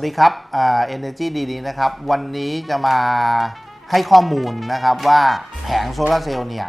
วัสดีครับเอ่า Energy ดีๆนะครับ วันนี้จะมาให้ข้อมูลนะครับว่าแผงโซลาร์เซลล์เนี่ย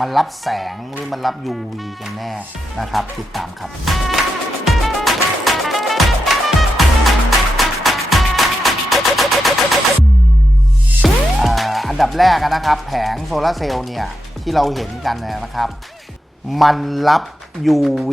มันรับแสงหรือมันรับ UV กันแน่นะครับ ติดตามครับ อันดับแรกนะครับ แผงโซลาร์เซลล์เนี่ย ที่เราเห็นกันนะครับ มันรับ UV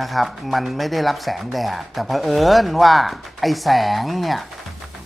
นะครับ มันไม่ได้รับแสงแดด แต่เผอิญว่าไอแสงเนี่ย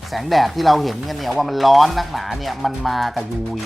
แสงแดดที่เราเห็นกันเนี่ยว่ามันร้อนนักหนาเนี่ย มันมากับ UV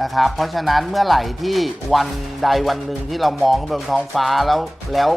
นะครับ เพราะฉะนั้นเมื่อไหร่ที่วันใดวันหนึ่งที่เรามองขึ้นบนท้องฟ้าแล้วแล้ว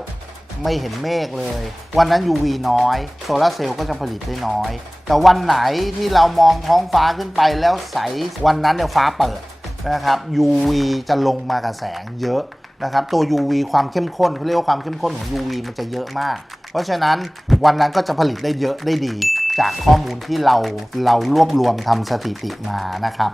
ไม่เห็นเมฆเลย วันนั้น UV น้อย โซลาร์เซลล์ก็จะผลิตได้น้อย แต่วันไหนที่เรามองท้องฟ้าขึ้นไปแล้วใส วันนั้นเนี่ยฟ้าเปิดนะครับ UV จะลงมากับแสงเยอะ นะครับตัว UV ความเข้มข้นเขาเรียกว่าความเข้มข้นของ UV มันจะเยอะมาก เพราะฉะนั้นวันนั้นก็จะผลิตได้เยอะได้ดี จากข้อมูลที่เราเรารวบรวมทำสถิติมานะครับ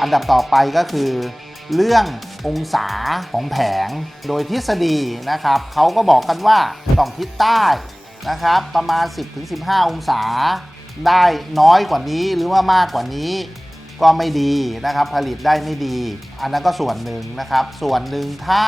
อันดับต่อไปก็คือเรื่ององศาของแผง โดยทฤษฎีนะครับเขาก็บอกกันว่าต้องทิศใต้นะครับประมาณ 10-15 องศา ได้น้อยกว่านี้หรือว่ามากกว่านี้ ก็ไม่ดีนะครับ ผลิตได้ไม่ดี อันนั้นก็ส่วนหนึ่งนะครับ ส่วนหนึ่งถ้า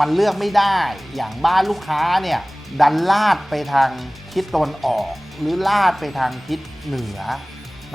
มันเลือกไม่ได้อย่างบ้านลูกค้าเนี่ยดันลาดไปทางทิศตะวันออก หรือลาดไปทางทิศเหนือ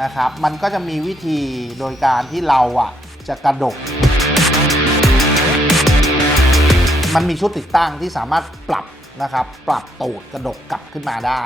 นะครับ มันก็จะมีวิธีโดยการที่เราอะจะกระดก มันมีชุดติดตั้งที่สามารถปรับนะครับ ปรับตูดกระดกกลับขึ้นมาได้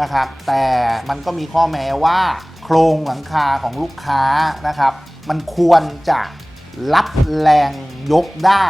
นะครับ แต่มันก็มีข้อแม้ว่า โครงหลังคาของลูกค้านะครับ มันควรจะรับแรงยกได้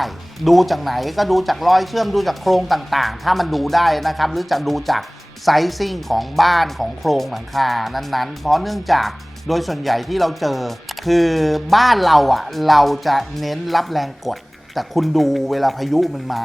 ดูจากไหนก็ดูจากรอยเชื่อมดูจากโครงต่างๆ ถ้ามันดูได้นะครับ หรือจะดูจากไซซิ่งของบ้านของโครงหลังคานั้นๆ เพราะเนื่องจากโดยส่วนใหญ่ที่เราเจอ คือบ้านเราอะเราจะเน้นรับแรงกด แต่คุณดูเวลาพายุมันมา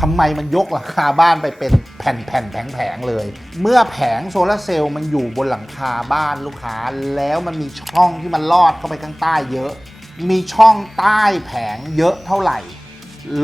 ทำไมมันยกหลังคาบ้านไปเป็นแผ่นแผ่นแผงแผงเลย เมื่อแผงโซลาร์เซลล์มันอยู่บนหลังคาบ้านลูกค้า แล้วมันมีช่องที่มันลอดเข้าไปข้างใต้เยอะ มีช่องใต้แผงเยอะเท่าไหร่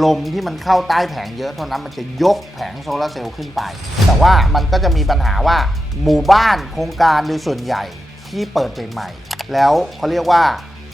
ลมที่มันเข้าใต้แผงเยอะเท่านั้นมันจะยกแผงโซลาร์เซลล์ขึ้นไป แต่ว่ามันก็จะมีปัญหาว่าหมู่บ้านโครงการโดยส่วนใหญ่ที่เปิดใหม่ๆแล้วเขาเรียกว่า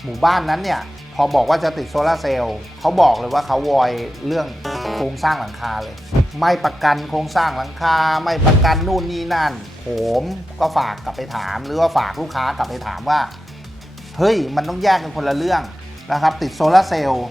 หมู่บ้านนั้นเนี่ย อบอกว่าจะติดโซลาร์เซลล์เขาบอกเลยว่าเขาวอยเรื่องโครงสร้างหลังคาเลย ไม่ประกันโครงสร้างหลังคา ไม่ประกันนู่นนี่นั่น ผมก็ฝากกลับไปถาม หรือว่าฝากลูกค้ากลับไปถามว่า เฮ้ย มันต้องแยกกันคนละเรื่องนะครับ ติดโซลาร์เซลล์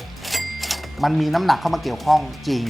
มันมีน้ำหนักเข้ามาเกี่ยวข้องจริง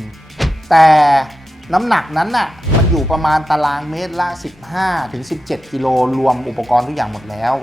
แต่น้ำหนักนั้นน่ะมันอยู่ประมาณตารางเมตรละ 15ถึง17 กิโลรวมอุปกรณ์ทุกอย่างหมดแล้ว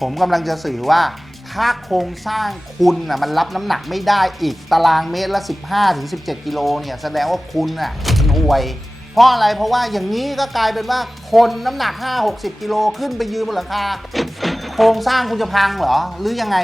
ผมกำลังจะสื่อว่า ถ้าโครงสร้างคุณน่ะมันรับน้ำหนักไม่ได้อีกตารางเมตรละ 15ถึง17 กิโลเนี่ยแสดงว่าคุณน่ะมันห่วย เพราะอะไรเพราะว่าอย่างนี้ก็กลายเป็นว่าคนน้ำหนัก 5-60 กิโลขึ้นไปยืนบนหลังคา โครงสร้างคุณจะพังเหรอ หรือยังไง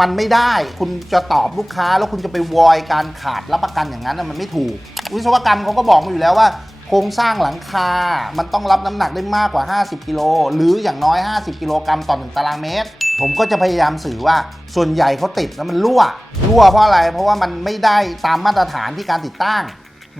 มันไม่ได้คุณจะตอบลูกค้าแล้วคุณจะไปวอยการขาดรับประกันอย่างนั้นน่ะมันไม่ถูก วิศวกรรมเขาก็บอกมาอยู่แล้วว่า ครงสร้างหลังคา มันต้องรับน้ำหนักได้มากกว่า 50 กิโล หรืออย่างน้อย 50 กิโลกรัมต่อหนึ่งตารางเมตร ผมก็จะพยายามสื่อว่าส่วนใหญ่เขาติดแล้วมันรั่ว รั่วเพราะอะไร เพราะว่ามันไม่ได้ตามมาตรฐานที่การติดตั้ง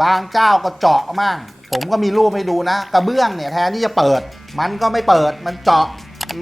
บางเจ้าก็เจาะมั่ง ผมก็มีรูปให้ดูนะ กระเบื้องเนี่ยแทนที่จะเปิด มันก็ไม่เปิด มันเจาะ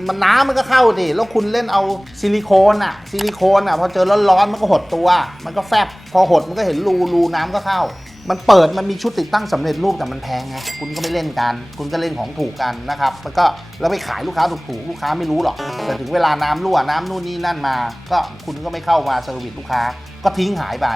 มันน้ำมันก็เข้าดิ แล้วคุณเล่นเอาซิลิโคนอะซิลิโคนอะพอเจอร้อนๆมันก็หดตัว มันก็แฟบ พอหดมันก็เห็นรูรูน้ำก็เข้า มันเปิดมันมีชุดติดตั้งสำเร็จรูปแต่มันแพงไงคุณก็ไม่เล่นกัน คุณก็เล่นของถูกกันนะครับมันก็แล้วไปขายลูกค้าถูกๆลูกค้าไม่รู้หรอกแต่ถึงเวลาน้ำรั่วน้ำนู่นนี่นั่นมา ก็คุณก็ไม่เข้ามาเซอร์วิสลูกค้าก็ทิ้งหายไป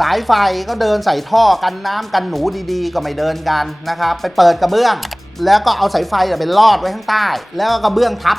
สายไฟก็เดินใส่ท่อกันน้ำกันหนูดีๆ ก็ไม่เดินกันนะครับไปเปิดกระเบื้อง แล้วก็เอาสายไฟไปลอดไว้ข้างใต้ แล้วก็กระเบื้องทับ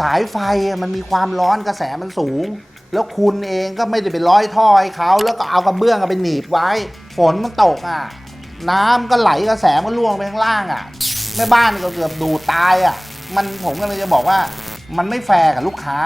สายไฟมันมีความร้อนกระแสมันสูง แล้วคุณเองก็ไม่ได้ไปร้อยท่อให้เขาแล้วก็เอากระเบื้องไปหนีบไว้ ฝนมันตกอะ น้ำก็ไหลกระแสมันล่วงไปข้างล่างอะแม่บ้านก็เกือบดูดตายอะ มันผมก็เลยจะบอกว่ามันไม่แฟร์กับลูกค้า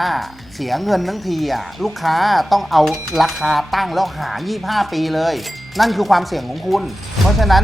เสียเงินทั้งทีอะลูกค้าต้องเอาราคาตั้งแล้วหา 25 ปีเลย นั่นคือความเสี่ยงของคุณ เพราะฉะนั้น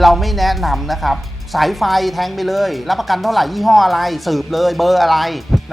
เราไม่แนะนำนะครับ สายไฟแทงไปเลย รับประกันเท่าไหร่ยี่ห้ออะไร สืบเลยเบอร์อะไร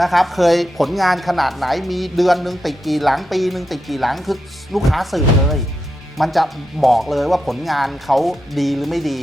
นะครับ เคยผลงานขนาดไหนมีเดือนหนึ่งติดกี่หลังปีหนึ่งติดกี่หลังคือลูกค้าสืบเลย มันจะบอกเลยว่าผลงานเขาดีหรือไม่ดี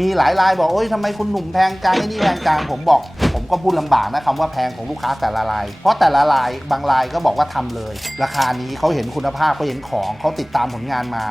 มีหลายรายบอกโอ้ยทำไมคุณหนุ่มแพงจังไอ้นี่แพงจังผมบอก ผมก็พูดลำบากนะคำว่าแพงของลูกค้าแต่ละราย เพราะแต่ละรายบางรายก็บอกว่าทำเลย ราคานี้เขาเห็นคุณภาพเขาเห็นของเขาติดตามผลงานมา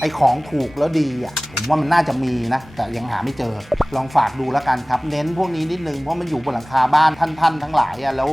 ไอ้ของถูกแล้วดีอะผมว่ามันน่าจะมีนะ แต่ยังหาไม่เจอ ลองฝากดูแล้วกันครับ เน้นพวกนี้นิดนึง เพราะมันอยู่บนหลังคาบ้านท่านๆทั้งหลายอะแล้ว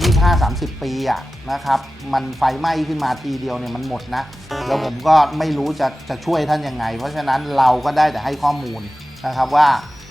ยี่ห้าสามสิบปีอะนะครับ มันไฟไหม้ขึ้นมาทีเดียวเนี่ยมันหมดนะ แล้วผมก็ไม่รู้จะจะช่วยท่านยังไง เพราะฉะนั้นเราก็ได้แต่ให้ข้อมูลนะครับว่า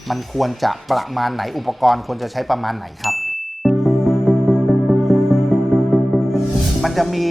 มันควรจะประมาณไหนอุปกรณ์ควรจะใช้ประมาณไหนครับ จะมี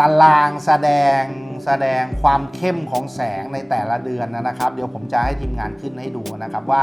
ตารางแสดงแสดงความเข้มของแสงในแต่ละเดือนนะครับ เดี๋ยวผมจะให้ทีมงานขึ้นให้ดูนะครับว่า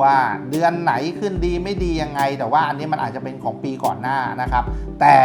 ว่าเดือนไหนขึ้นดีไม่ดียังไง แต่ว่าอันนี้มันอาจจะเป็นของปีก่อนหน้านะครับ แต่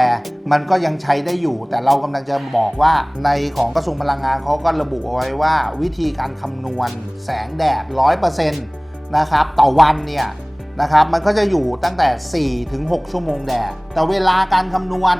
มันก็ยังใช้ได้อยู่ แต่เรากำลังจะบอกว่าในของกระทรวงพลังงานเขาก็ระบุเอาไว้ว่าวิธีการคำนวณแสงแดด 100%นะครับต่อวันเนี่ยนะครับมันก็จะอยู่ตั้งแต่ 4 ถึง 6 ชั่วโมงแดดแต่เวลาการคำนวณ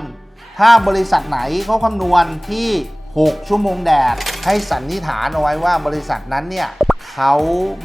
ถ้าบริษัทไหนเขาคำนวณที่ 6 ชั่วโมงแดด ให้สันนิษฐานเอาไว้ว่าบริษัทนั้นเนี่ยเขา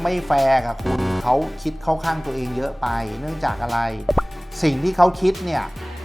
ไม่แฟร์กับคุณเขาคิดเข้าข้างตัวเองเยอะไป เนื่องจากอะไร สิ่งที่เขาคิดเนี่ย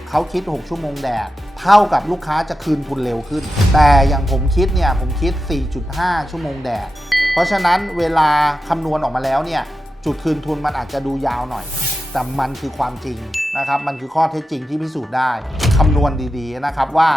เขาคิด 6 ชั่วโมงแดด เท่ากับลูกค้าจะคืนทุนเร็วขึ้น แต่อย่างผมคิดเนี่ยผมคิด 4.5 ชั่วโมงแดด เพราะฉะนั้นเวลาคำนวณออกมาแล้วเนี่ยจุดคืนทุนมันอาจจะดูยาวหน่อย แต่มันคือความจริงนะครับ มันคือข้อเท็จจริงที่พิสูจน์ได้คำนวณดีๆนะครับว่า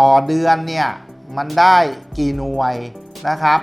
ต่อเดือนเนี่ยมันได้กี่หน่วยนะครับ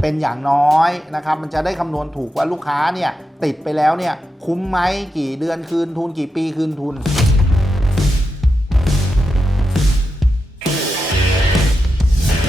เป็นอย่างน้อยนะครับ มันจะได้คำนวณถูกว่าลูกค้าเนี่ยติดไปแล้วเนี่ยคุ้มไหมกี่เดือนคืนทุนกี่ปีคืนทุน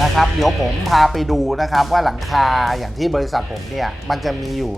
นะครับเดี๋ยวผมพาไปดูนะครับว่าหลังคาอย่างที่บริษัทผมเนี่ยมันจะมีอยู่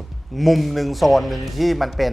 มุมหนึ่งโซนหนึ่งที่มันเป็น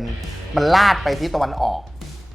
มันลาดไปที่ตะวันออก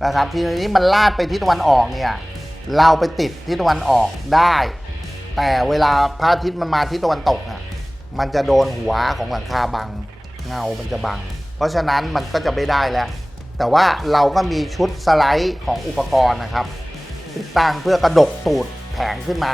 นะครับ ทีนี้มันลาดไปที่ตะวันออกเนี่ยเราไปติดที่ตะวันออกได้ แต่เวลาพระอาทิตย์มันมาที่ตะวันตกอะมันจะโดนหัวของหลังคาบังเงามันจะบัง เพราะฉะนั้นมันก็จะไม่ได้แล้ว แต่ว่าเราก็มีชุดสไลด์ของอุปกรณ์นะครับติดตั้งเพื่อกระดกตูดแผงขึ้นมา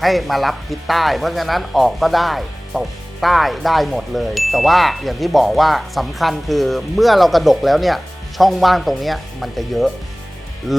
ให้มารับทิศใต้ เพราะฉะนั้นออกก็ได้ตก ใต้ได้หมดเลย แต่ว่าอย่างที่บอกว่าสำคัญคือเมื่อเรากระดกแล้วเนี่ยช่องว่างตรงนี้มันจะเยอะ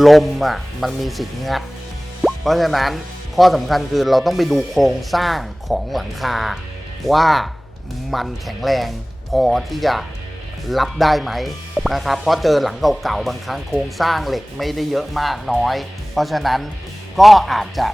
ลมอะมันมีสิทธิ์งัด เพราะฉะนั้นข้อสำคัญคือเราต้องไปดูโครงสร้างของหลังคา ว่ามันแข็งแรงพอที่จะรับได้ไหมนะครับเพราะเจอหลังเก่าๆบางครั้งโครงสร้างเหล็กไม่ได้เยอะมากน้อย เพราะฉะนั้นก็อาจจะ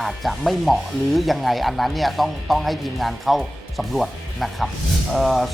อาจจะไม่เหมาะหรือยังไงอันนั้นเนี่ยต้องต้องให้ทีมงานเข้า สำรวจนะครับ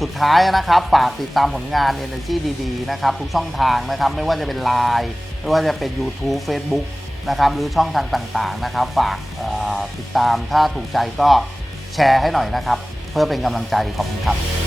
สุดท้ายนะครับฝากติดตามผลงาน Energy ดีๆนะครับทุกช่องทางนะครับไม่ว่าจะเป็น Line ไม่ว่าจะเป็น YouTube Facebook นะครับหรือช่องทางต่างๆนะครับ ฝากติดตามถ้าถูกใจก็แชร์ให้หน่อยนะครับ เพื่อเป็นกำลังใจขอบคุณครับ